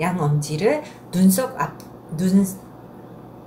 양 엄지를 눈썹 앞, 눈,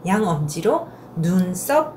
양 엄지로 눈썹,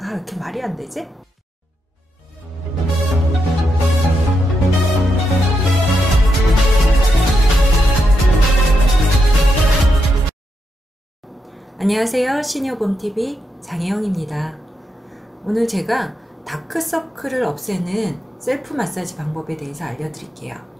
아, 왜 이렇게 말이 안 되지? 안녕하세요. 시니어봄TV 장혜영입니다. 오늘 제가 다크서클을 없애는 셀프 마사지 방법에 대해서 알려드릴게요.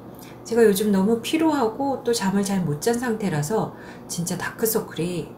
제가 요즘 너무 피로하고 또 잠을 잘 못 잔 상태라서 진짜 다크서클이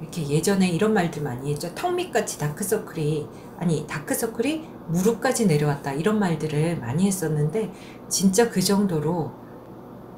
이렇게 예전에 이런 말들 많이 했죠. 턱 밑같이 다크서클이 아니 다크서클이 무릎까지 내려왔다 이런 말들을 많이 했었는데 진짜 그 정도로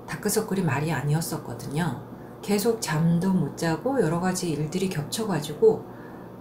다크서클이 말이 아니었었거든요. 계속 잠도 못 자고 여러 가지 일들이 겹쳐가지고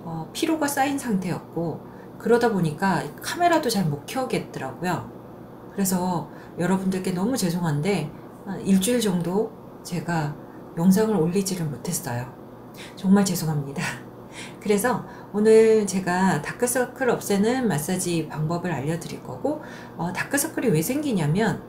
어, 피로가 쌓인 상태였고 그러다 보니까 카메라도 잘 못 켜겠더라고요. 그래서 여러분들께 너무 죄송한데 일주일 정도 제가 영상을 올리지를 못했어요. 정말 죄송합니다. 그래서 오늘 제가 다크서클 없애는 마사지 방법을 알려드릴 거고 어, 다크서클이 왜 생기냐면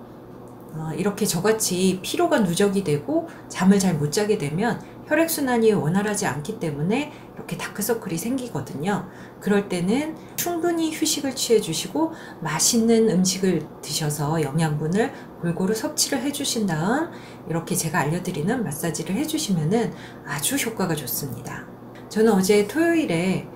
어, 이렇게 저같이 피로가 누적이 되고 잠을 잘 못 자게 되면 혈액순환이 원활하지 않기 때문에 이렇게 다크서클이 생기거든요. 그럴 때는 충분히 휴식을 취해 주시고 맛있는 음식을 드셔서 영양분을 골고루 섭취를 해 주신 다음 이렇게 제가 알려드리는 마사지를 해 주시면 아주 효과가 좋습니다. 저는 어제 토요일에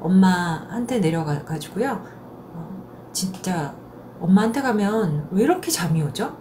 엄마한테 내려가 가지고요. 어, 진짜 엄마한테 가면 왜 이렇게 잠이 오죠?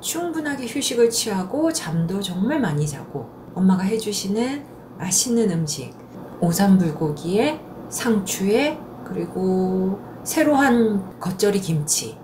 충분하게 휴식을 취하고 잠도 정말 많이 자고 엄마가 해주시는 맛있는 음식. 오삼불고기에 상추에 그리고 새로 한 겉절이 김치.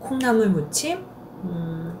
콩나물 무침 음,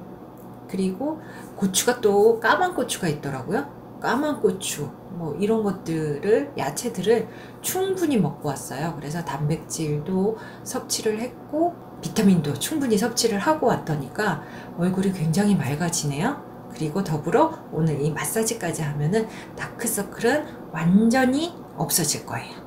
그리고 고추가 또 까만 고추가 있더라고요. 까만 고추 뭐 이런 것들을 야채들을 충분히 먹고 왔어요. 그래서 단백질도 섭취를 했고 비타민도 충분히 섭취를 하고 왔더니까 얼굴이 굉장히 맑아지네요 그리고 더불어 오늘 이 마사지까지 하면은 다크서클은 완전히 없어질 거예요.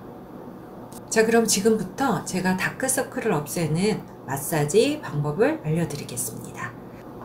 자, 그럼 지금부터 제가 다크서클을 없애는 마사지 방법을 알려드리겠습니다.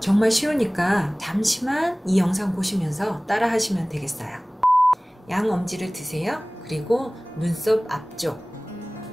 정말 쉬우니까 잠시만 이 영상 보시면서 따라 하시면 되겠어요. 양 엄지를 드세요. 그리고 눈썹 앞쪽,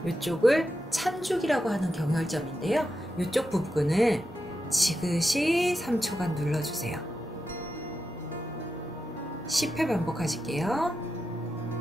이쪽을 찬죽이라고 하는 경혈점인데요. 이쪽 부분을 지그시 3초간 눌러주세요. 10회 반복하실게요.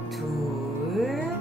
둘,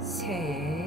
셋,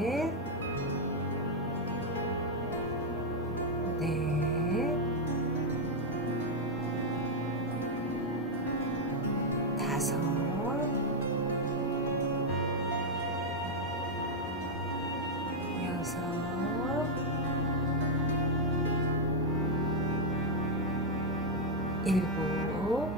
일곱,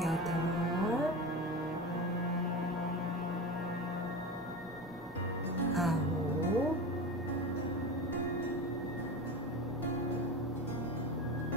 여덟, 아홉,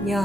열.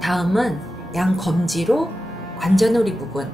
다음은 양 검지로 관자놀이 부분,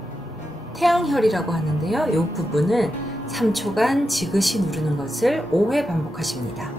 태양혈이라고 하는데요. 이 부분을 3초간 지그시 누르는 것을 5회 반복하십니다.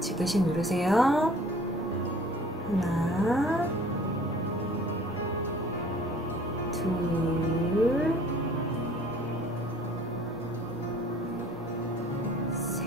지그시 누르세요. 하나, 둘, 셋,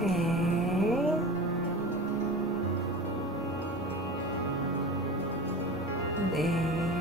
넷,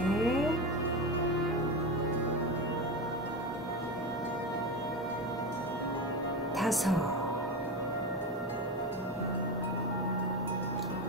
다섯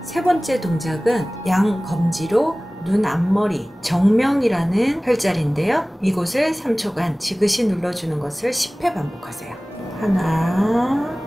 세 번째 동작은 양 검지로 눈 앞머리 정명이라는 혈자리인데요. 이곳을 3초간 지그시 눌러주는 것을 10회 반복하세요. 하나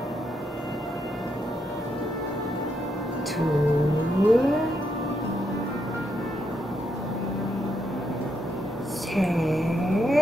둘 셋,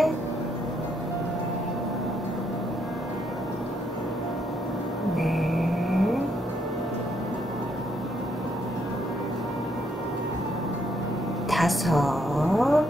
다섯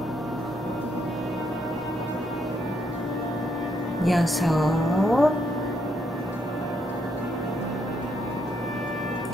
여섯.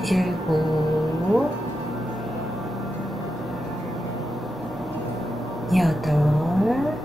일곱. 여덟.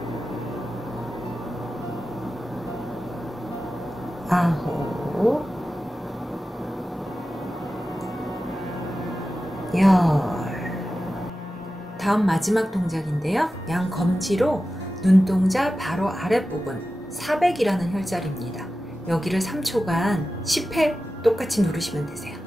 다음 마지막 동작인데요. 양 검지로 눈동자 바로 아랫부분 400이라는 혈자리입니다. 여기를 3초간 10회 똑같이 누르시면 되세요.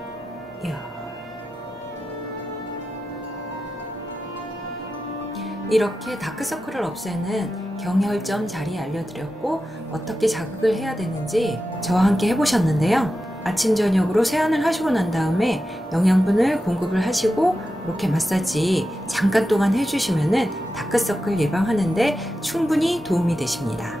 이렇게 다크서클을 없애는 경혈점 자리 알려드렸고 어떻게 자극을 해야 되는지 저와 함께 해보셨는데요. 아침 저녁으로 세안을 하시고 난 다음에 영양분을 공급을 하시고 이렇게 마사지 잠깐 동안 해주시면은 다크서클 예방하는데 충분히 도움이 되십니다.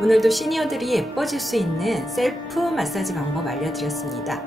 오늘도 시니어들이 예뻐질 수 있는 셀프 마사지 방법 알려드렸습니다.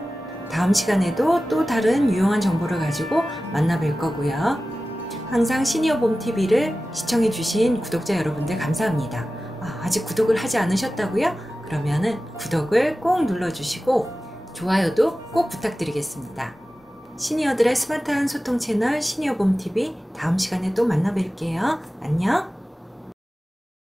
다음 시간에도 또 다른 유용한 정보를 가지고 만나뵐 거고요. 항상 시니어봄 TV를 시청해주신 구독자 여러분들 감사합니다. 아, 아직 구독을 하지 않으셨다고요? 그러면은 구독을 꼭 눌러주시고 좋아요도 꼭 부탁드리겠습니다. 시니어들의 스마트한 소통 채널 시니어봄 TV 다음 시간에 또 만나 뵐게요. 안녕!